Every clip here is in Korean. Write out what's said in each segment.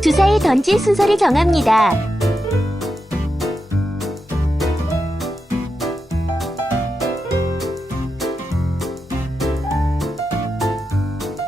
주사위 던질 순서를 정합니다.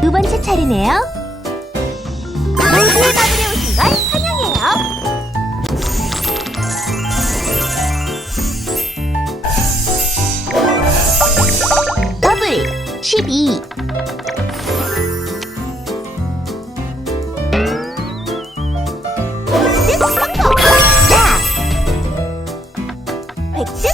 두 번째 차례네요. 모두의 마블에 오신 걸 환영해요. 더블 12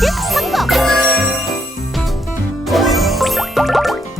백득 성공!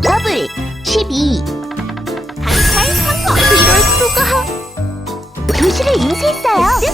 더블 12 강탈 성공! 이럴 수가 도시를 인수했어요. 백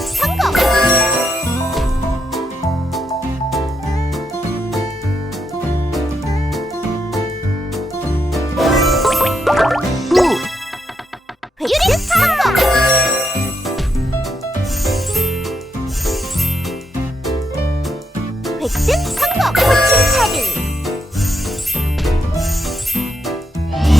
백득 성공.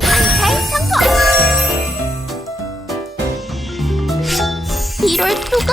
강탈 성공. 이럴 수가.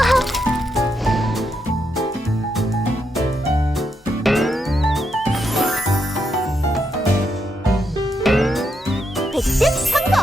백득 성공.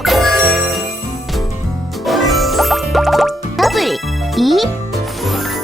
더블 2이 럴